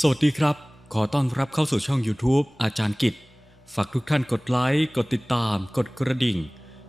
สวัสดีครับ ขอต้อนรับเข้าสู่ช่อง YouTube อาจารย์กิจ ฝากทุกท่านกดไลค์ กดติดตาม กดกระดิ่ง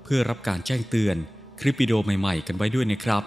เพื่อรับการแจ้งเตือนคลิปวิดีโอใหม่ๆ กันไว้ด้วยนะครับ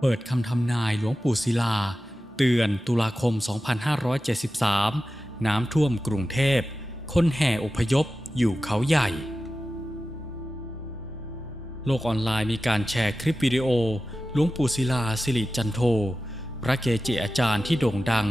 เปิดคำทำนายหลวงปู่ศิลา เตือนตุลาคม 2573 น้ำท่วมกรุงเทพ คนแห่อพยพอยู่เขาใหญ่ โลกออนไลน์มีการแชร์คลิปวิดีโอหลวงปู่ศิลาสิริจันโท พระเกจิอาจารย์ที่โด่งดัง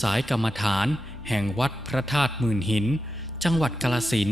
สายกรรมฐาน แห่งวัดพระธาตุหมื่นหิน จังหวัดกาลสิน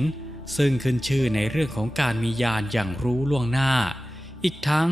ซึ่งขึ้นชื่อในเรื่องของการมีญาณอย่างรู้ล่วงหน้า อีกทั้ง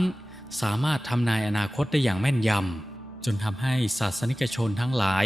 สามารถทำนายอนาคตได้อย่างแม่นยำจนทำให้ศาสนิกชนทั้งหลาย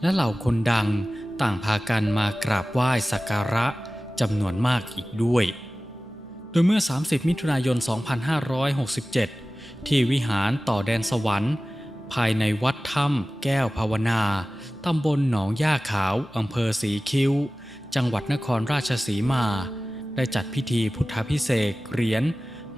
และเหล่าคนดังต่างพากันมากราบไหว้สักการะจำนวนมากอีกด้วย โดยเมื่อ 30 มิถุนายน 2567 ที่วิหารต่อแดนสวรรค์ ภายในวัดถ้ำแก้วภาวนา ตำบลหนองย่าขาวอำเภอสีคิ้ว จังหวัดนครราชสีมา ได้จัดพิธีพุทธพิเศษกเหรียญ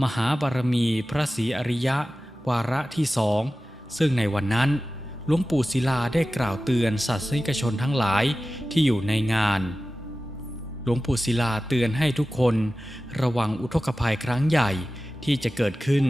มหาบารมีพระศรีอริยะ วาระที่สอง ซึ่งในวันนั้น หลวงปู่ศิลาได้กล่าวเตือนศาสนิกชนทั้งหลายที่อยู่ในงาน หลวงปู่ศิลาเตือนให้ทุกคน ระวังอุทกภัยครั้งใหญ่ที่จะเกิดขึ้น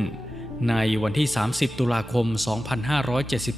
ในวันที่ 30 ตุลาคม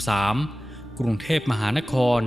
2573 กรุงเทพมหานคร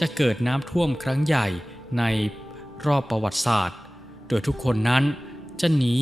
จะเกิดน้ำท่วมครั้งใหญ่ในรอบประวัติศาสตร์ โดยทุกคนนั้นจะหนี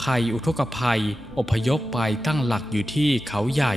ภัยอุทกภัย อพยพไปตั้งหลักอยู่ที่เขาใหญ่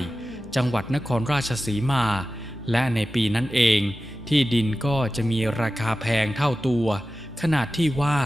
จังหวัดนครราชสีมา และในปีนั้นเองที่ดินก็จะมีราคาแพงเท่าตัว ขนาดที่ว่า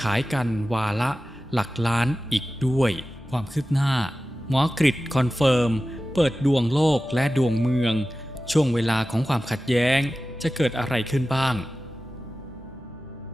ขายกันวาละหลักล้านอีกด้วย ความคืบหน้า หมอกริดคอนเฟิร์ม เปิดดวงโลกและดวงเมือง ช่วงเวลาของความขัดแย้งจะเกิดอะไรขึ้นบ้าง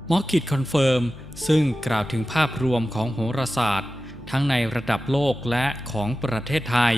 หมอกิดคอนเฟิร์ม ซึ่งกล่าวถึงภาพรวมของโหราศาสตร์ ทั้งในระดับโลกและของประเทศไทย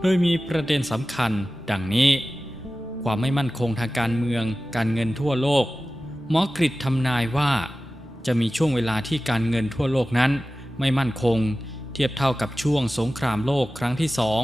โดยมีประเด็นสำคัญดังนี้ ความไม่มั่นคงทางการเมือง การเงินทั่วโลกหมอกริดทำนายว่า จะมีช่วงเวลาที่การเงินทั่วโลกนั้น ไม่มั่นคง เทียบเท่ากับช่วงสงครามโลกครั้งที่สอง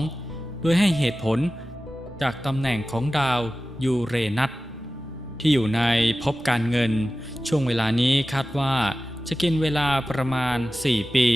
โดยให้เหตุผลจากตำแหน่งของดาวยูเรนัสที่อยู่ในภพการเงิน ช่วงเวลานี้คาดว่าจะกินเวลาประมาณ 4 ปี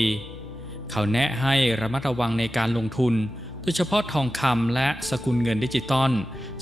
เขาแนะให้ระมัดระวังในการลงทุน โดยเฉพาะทองคำและสกุลเงินดิจิตอล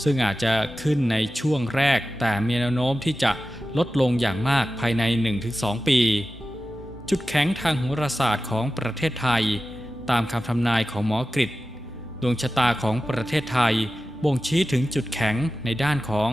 ซึ่งอาจจะขึ้นในช่วงแรกแต่มีแนวโน้มที่จะลดลงอย่างมากภายใน 1-2 ปี จุดแข็งทางโหราศาสตร์ของประเทศไทย ตามคำทำนายของหมอกริดดวงชะตาของประเทศไทย บ่งชี้ถึงจุดแข็งในด้านของ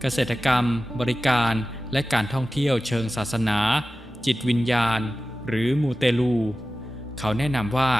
เกษตรกรรม บริการ และการท่องเที่ยวเชิงศาสนา จิตวิญญาณ หรือมูเตลู เขาแนะนำว่า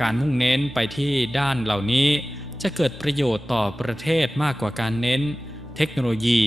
การมุ่งเน้นไปที่ด้านเหล่านี้ จะเกิดประโยชน์ต่อประเทศมากกว่าการเน้น เทคโนโลยี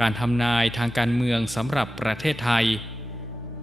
การทำนายทางการเมืองสำหรับประเทศไทย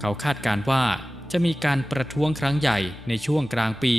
เขาคาดการว่าจะมีการประท้วงครั้งใหญ่ในช่วงกลางปี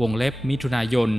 วงเล็บมิถุนายน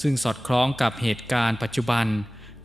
ซึ่งสอดคล้องกับเหตุการณ์ปัจจุบัน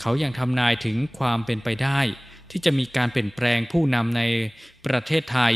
เขายังทำนายถึงความเป็นไปได้ ที่จะมีการเปลี่ยนแปลงผู้นำในประเทศไทย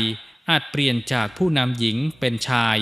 อาจเปลี่ยนจากผู้นำหญิงเป็นชาย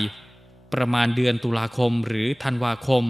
ประมาณเดือนตุลาคมหรือธันวาคม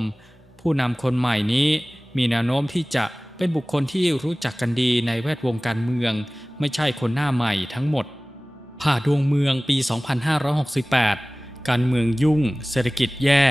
ผู้นำคนใหม่นี้มีแนวโน้มที่จะเป็นบุคคลที่รู้จักกันดีในแวดวงการเมือง ไม่ใช่คนหน้าใหม่ทั้งหมด ผ่าดวงเมืองปี 2568 การเมืองยุ่ง เศรษฐกิจแย่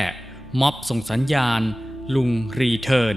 ม็อบส่งสัญญาณ ลุงรีเทิร์น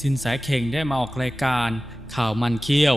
สินแสเข่งได้มาออกรายการ ข่าวมันเคี้ยว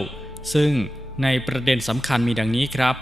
ซึ่งในประเด็นสำคัญมีดังนี้ครับ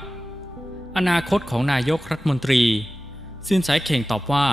อนาคตของนายกรัฐมนตรี สินแสเข่งตอบว่า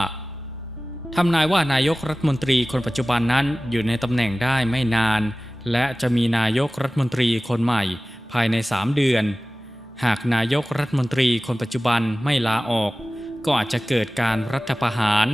ทำนายว่านายกรัฐมนตรีคนปัจจุบันนั้นอยู่ในตำแหน่งได้ไม่นาน และจะมีนายกรัฐมนตรีคนใหม่ ภายใน 3 เดือน หากนายกรัฐมนตรีคนปัจจุบันไม่ลาออก ก็อาจจะเกิดการรัฐประหาร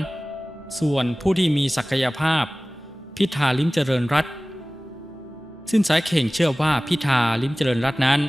ส่วนผู้ที่มีศักยภาพ พิธาลิมเจริญรัตน์สินสายเข่งเชื่อว่าพิธาลิมเจริญรัตน์นั้น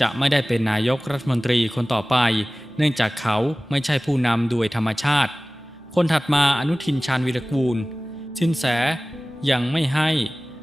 จะไม่ได้เป็นนายกรัฐมนตรีคนต่อไป เนื่องจากเขาไม่ใช่ผู้นำโดยธรรมชาติ คนถัดมาอนุทินชาญวิรกูล สินแสยังไม่ให้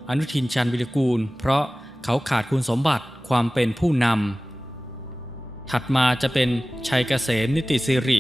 อนุทินชาญวิรกูล เพราะเขาขาดคุณสมบัติความเป็นผู้นำ ถัดมาจะเป็นชัยเกษมนิติสิริ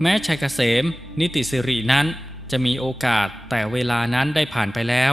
แม้ชัยเกษมนิติสิรินั้นจะมีโอกาสแต่เวลานั้นได้ผ่านไปแล้ว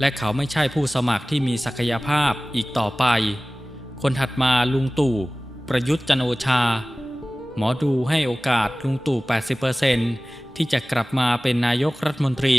และเขาไม่ใช่ผู้สมัครที่มีศักยภาพอีกต่อไป คนถัดมาลุงตู่ ประยุทธ์จันโอชา หมอดูให้โอกาสลุงตู่ 80%ที่จะกลับมาเป็นนายกรัฐมนตรี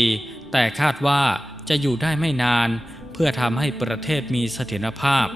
แต่คาดว่าจะอยู่ได้ไม่นาน เพื่อทำให้ประเทศมีเสถียรภาพ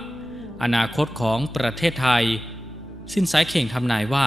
อนาคตของประเทศไทย สินสายเข่งทำนายว่า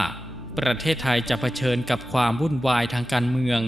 ประเทศไทยจะเผชิญกับความวุ่นวายทางการเมือง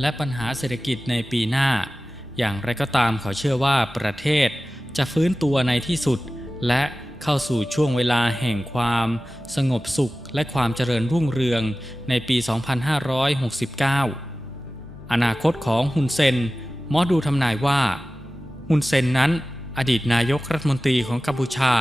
และปัญหาเศรษฐกิจในปีหน้า อย่างไรก็ตามเขาเชื่อว่าประเทศจะฟื้นตัวในที่สุด และเข้าสู่ช่วงเวลาแห่งความ สงบสุขและความเจริญรุ่งเรืองในปี 2569 อนาคตของฮุนเซนหมอดูทำนายว่าฮุนเซนนั้นอดีตนายกรัฐมนตรีของกัมพูชา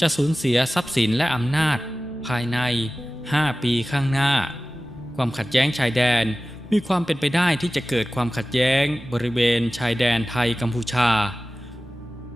จะสูญเสียทรัพย์สินและอำนาจ ภายใน 5 ปีข้างหน้า ความขัดแย้งชายแดนมีความเป็นไปได้ที่จะเกิดความขัดแย้งบริเวณชายแดนไทยกัมพูชา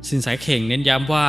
สินสายเข่งเน้นย้ำว่า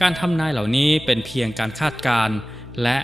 การทำนายเหล่านี้เป็นเพียงการคาดการณ์และ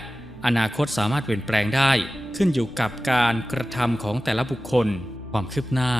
อนาคตสามารถเปลี่ยนแปลงได้ขึ้นอยู่กับการกระทำของแต่ละบุคคล ความคืบหน้า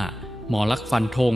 หมอลักฟันธง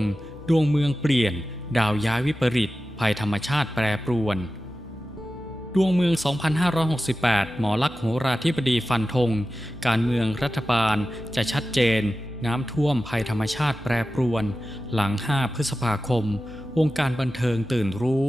ดวงเมืองเปลี่ยน ดาวย้ายวิปริตภัยธรรมชาติแปรปรวน ดวงเมือง 2568 หมอลักษณ์โหราธิบดีฟันธง การเมืองรัฐบาลจะชัดเจน น้ำท่วมภัยธรรมชาติแปรปรวน หลัง 5 พฤษภาคม วงการบันเทิงตื่นรู้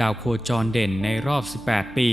ดาวโคจรเด่นในรอบ 18 ปี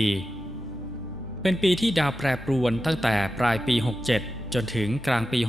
เป็นปีที่ดาวแปรปรวนตั้งแต่ปลายปี 67 จนถึงกลางปี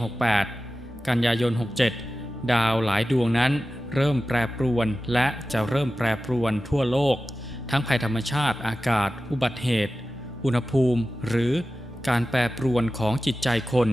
68 กันยายน 67 ดาวหลายดวงนั้นเริ่มแปรปรวนและจะเริ่มแปรปรวนทั่วโลก ทั้งภัยธรรมชาติ อากาศ อุบัติเหตุ อุณหภูมิ หรือการแปรปรวนของจิตใจคน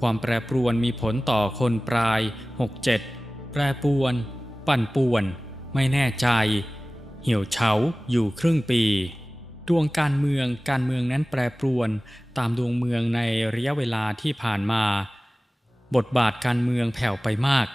ความแปรปรวนมีผลต่อคนปลาย 67 แปรปรวน ปั่นป่วน ไม่แน่ใจ เหี่ยวเฉาอยู่ครึ่งปี ดวงการเมืองการเมืองนั้นแปรปรวนตามดวงเมืองในระยะเวลาที่ผ่านมา บทบาทการเมืองแผ่วไปมาก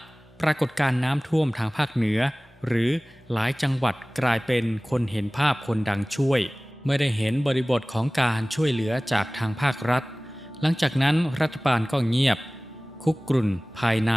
ปรากฏการน้ำท่วมทางภาคเหนือ หรือหลายจังหวัดกลายเป็นคนเห็นภาพคนดังช่วยไม่ได้เห็นบริบทของการช่วยเหลือจากทางภาครัฐ หลังจากนั้นรัฐบาลก็เงียบ คุกกรุ่นภายใน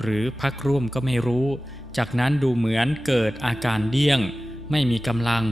หรือพักร่วมก็ไม่รู้ จากนั้นดูเหมือนเกิดอาการเดี้ยง ไม่มีกำลัง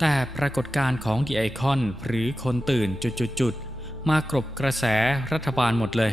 แต่ปรากฏการณ์ของดีไอคอนหรือคนตื่นจุดๆมากรบกระแสรัฐบาลหมดเลย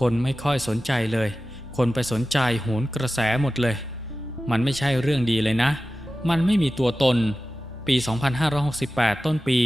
คนไม่ค่อยสนใจเลย คนไปสนใจโหนกระแสหมดเลย มันไม่ใช่เรื่องดีเลยนะ มันไม่มีตัวตน ปี 2568 ต้นปี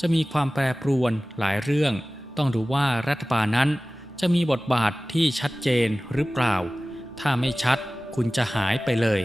จะมีความแปรปรวนหลายเรื่อง ต้องดูว่ารัฐบาลนั้น จะมีบทบาทที่ชัดเจนหรือเปล่า ถ้าไม่ชัดคุณจะหายไปเลย